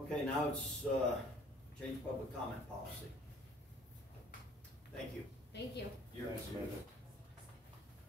Okay, now it's, uh, change public comment policy. Thank you. Thank you. You're- Thanks, Amanda.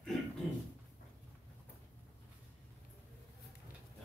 And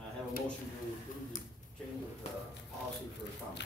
I have a motion to approve the change of, uh, policy for comments.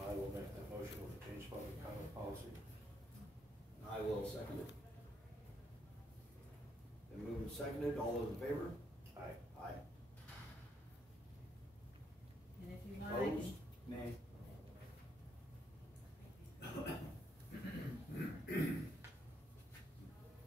I will make that motion with the change public comment policy. I will second it. Been moved and seconded, all those in favor? Aye. Aye. And if you want, I can, Opposed? Nay.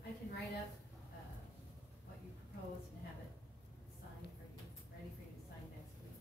I can write up, uh, what you propose and have it signed for you, ready for you to sign next week.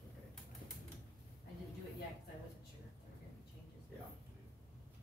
I didn't do it yet, cause I wasn't sure if there were gonna be changes. Yeah.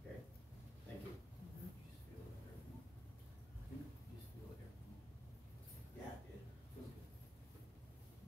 Okay, thank you. Mhm. Yeah, it did.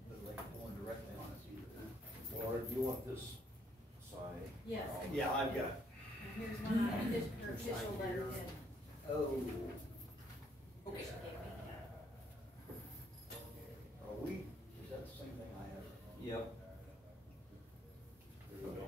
Looked like pulling directly on us either. Laura, do you want this signed? Yes. Yeah, I've got. And here's one, on mm-hmm. official, her official Sign here. letterhead. Oh. that she gave me. Are we, is that the same thing I have? Yep. There you go.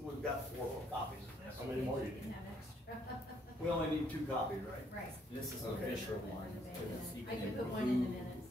We've got four copies. Of this. How many more do you need? have extra. We only need two copies, right? Right. This is the official one. then so it's I even can put one in the improved. minutes.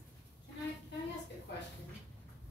Can I, can I ask a question?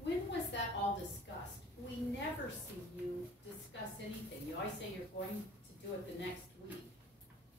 When was that all discussed? We never see you discuss anything. You always say you're going to do it the next week.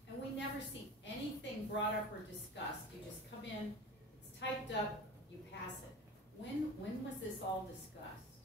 And we never see anything brought up or discussed. You just come in, it's typed up, you pass it. When, when was this all discussed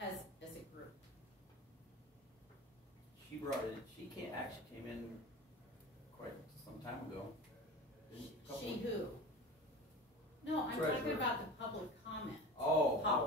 as, as a group? She brought it, she came, actually came in quite some time ago. She who? No, I'm talking about the public comment. Oh, oh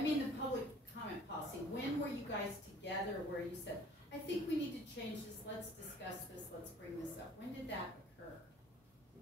I mean the public comment policy. When were you guys together where you said, I think we need to change this, let's discuss this, let's bring this up? When did that occur?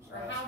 Or uh, how